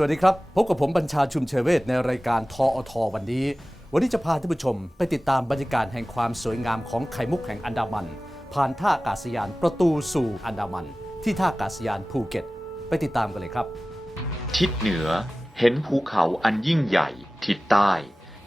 สวัสดีครับ พบกับผมบัญชาชุมเชเวศในรายการทออทวันนี้ วันนี้จะพาท่านผู้ชมไปติดตามบรรยากาศแห่งความสวยงามของไข่มุกแห่งอันดามัน ผ่านท่าอากาศยานประตูสู่อันดามัน ที่ท่าอากาศยานภูเก็ต ไปติดตามกันเลยครับ ทิศเหนือเห็นภูเขาอันยิ่งใหญ่ ทิศใต้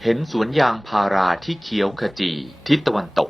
เห็นสวนยางพาราที่เขียวขจี ทิศตะวันตก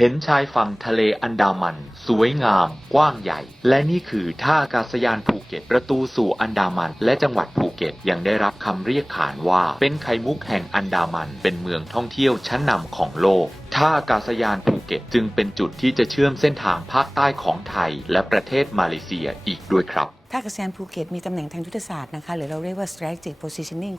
เห็นชายฝั่งทะเลอันดามัน สวยงาม กว้างใหญ่ และนี่คือท่าอากาศยานภูเก็ต ประตูสู่อันดามัน และจังหวัดภูเก็ตยังได้รับคำเรียกขานว่า เป็นไข่มุกแห่งอันดามัน เป็นเมืองท่องเที่ยวชั้นนำของโลก ท่าอากาศยานภูเก็ตจึงเป็นจุดที่จะเชื่อมเส้นทางภาคใต้ของไทย และประเทศมาเลเซียอีกด้วยครับท่าอากาศยานภูเก็ตมีตำแหน่งทางยุทธศาสตร์นะคะหรือเราเรียกว่า strategic positioning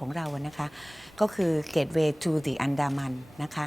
ของเรานะคะ ก็คือ gateway to the Andaman นะคะ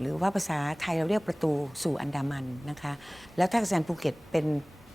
หรือว่าภาษาไทยเราเรียกประตูสู่อันดามันนะคะ แล้วท่าอากาศยานภูเก็ตเป็น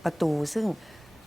ประตูซึ่ง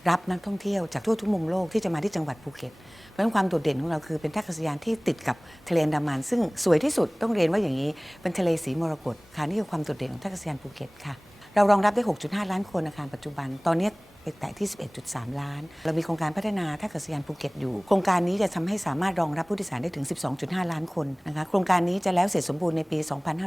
รับนักท่องเที่ยวจากทั่วทุกมุมโลกที่จะมาที่จังหวัดภูเก็ต เพราะฉะนั้นความโดดเด่นของเราคือเป็นท่าอากาศยานที่ติดกับทะเลอันดามัน ซึ่งสวยที่สุดต้องเรียนว่าอย่างนี้เป็นทะเลสีมรกตค่ะนี่คือความโดดเด่นของท่าอากาศยานภูเก็ตค่ะ เรารองรับได้ 6.5 ล้านคนอาคารปัจจุบัน ตอนนี้ไปแตะที่ 11.3 ล้าน เรามีโครงการพัฒนาท่าอากาศยานภูเก็ตอยู่ โครงการนี้จะทำให้สามารถรองรับผู้โดยสารได้ถึง 12.5 ล้านคนนะคะ โครงการนี้จะแล้วเสร็จสมบูรณ์ในปี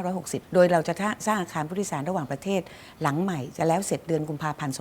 2560 โดยเราจะสร้างอาคารผู้โดยสารระหว่างประเทศ หลังใหม่จะแล้วเสร็จเดือนกุมภาพันธ์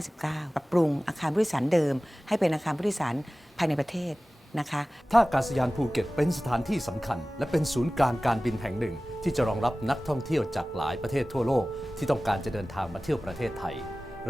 2559 ปรับปรุงอาคารผู้โดยสารเดิม ให้เป็นอาคารผู้โดยสารภายในประเทศ นะคะท่าอากาศยานภูเก็ตเป็นสถานที่สำคัญ และเป็นศูนย์กลางการบินแห่งหนึ่ง ที่จะรองรับนักท่องเที่ยวจากหลายประเทศทั่วโลก ที่ต้องการจะเดินทางมาเที่ยวประเทศไทย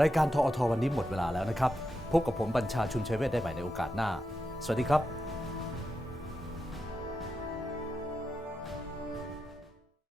รายการทออทวันนี้หมดเวลาแล้วนะครับ พบกับผมบัญชาชุมเชยเวศได้ใหม่ในโอกาสหน้า สวัสดีครับ